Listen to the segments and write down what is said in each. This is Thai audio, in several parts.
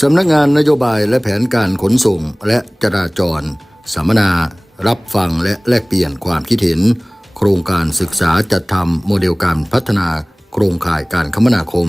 สำนักงานนโยบายและแผนการขนส่งและจราจร สัมมนา รับฟังและแลกเปลี่ยนความคิดเห็น โครงการศึกษาจัดทำโมเดลการพัฒนา โครงข่ายการคมนาคม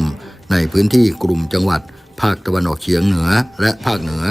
ในพื้นที่กลุ่มจังหวัด ภาคตะวันออกเฉียงเหนือ และภาคเหนือ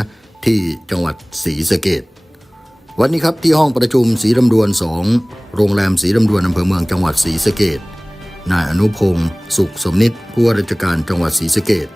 ที่จังหวัดศรีสะเกษวันนี้ครับที่ห้องประชุมศรีลำดวน 2 โรงแรมศรีลำดวนอำเภอเมืองจังหวัดศรีสะเกษนายอนุพงศ์สุขสมนิตผู้ว่าราชการจังหวัดศรีสะเกษ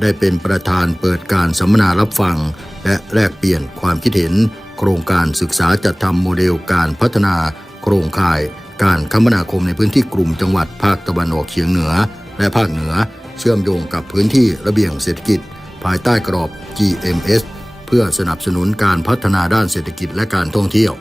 ได้เป็นประธานเปิดการสัมมนารับฟัง และแลกเปลี่ยนความคิดเห็น โครงการศึกษาจัดทำโมเดลการพัฒนา โครงข่าย การคมนาคมในพื้นที่กลุ่มจังหวัดภาคตะวันออกเฉียงเหนือ และภาคเหนือ เชื่อมโยงกับพื้นที่ระเบียงเศรษฐกิจ ภายใต้กรอบ GMS เพื่อสนับสนุนการพัฒนาด้านเศรษฐกิจและการท่องเที่ยว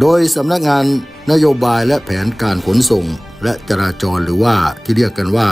โดยสำนักงานนโยบายและแผนการขนส่งและจราจรหรือว่าที่เรียกกันว่า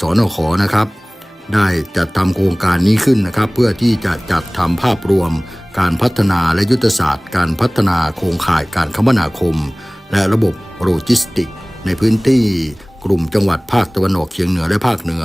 สอนอขอนะครับ ได้จัดทำโครงการนี้ขึ้นนะครับ เพื่อที่จะจัดทำภาพรวม การพัฒนาและยุทธศาสตร์ การพัฒนาโครงข่ายการคมนาคม และระบบโลจิสติก ในพื้นที่กลุ่มจังหวัดภาคตะวันออกเฉียงเหนือและภาคเหนือ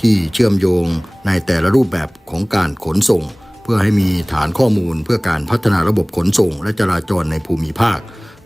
ที่เชื่อมโยงในแต่ละรูปแบบของการขนส่ง เพื่อให้มีฐานข้อมูล เพื่อการพัฒนาระบบขนส่ง และจราจรในภูมิภาค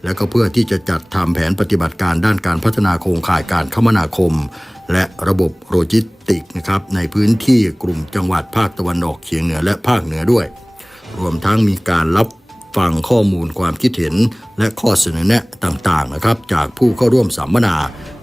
และก็เพื่อที่จะจัดทำแผนปฏิบัติการด้านการพัฒนาโครงข่ายการคมนาคม และระบบโลจิสติกนะครับในพื้นที่กลุ่มจังหวัดภาคตะวันออกเฉียงเหนือและภาคเหนือด้วย รวมทั้งมีการรับฟังข้อมูลความคิดเห็น และข้อเสนอแนะต่างๆนะครับ จากผู้เข้าร่วมสัมมนา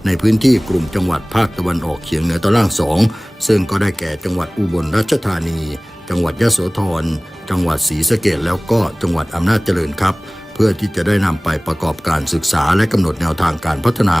ในพื้นที่กลุ่มจังหวัดภาคตะวันออกเฉียงเหนือตอนล่างสองซึ่งก็ได้แก่จังหวัดอุบลราชธานี จังหวัดยะโสธรจังหวัดศรีสะเกษแล้วก็จังหวัดอำนาจเจริญครับ เพื่อที่จะได้นำไปประกอบการศึกษาและกำหนดแนวทางการพัฒนา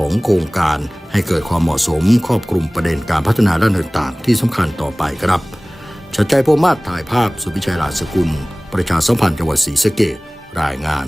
ของโครงการ ให้เกิดความเหมาะสมครอบคลุมประเด็นการพัฒนาด้านต่างๆ ที่สำคัญต่อไปครับชัดใจพมมาศถ่ายภาพสุพิชัยราชสกุล ประชาสัมพันธ์จังหวัดศรีสะเกษรายงาน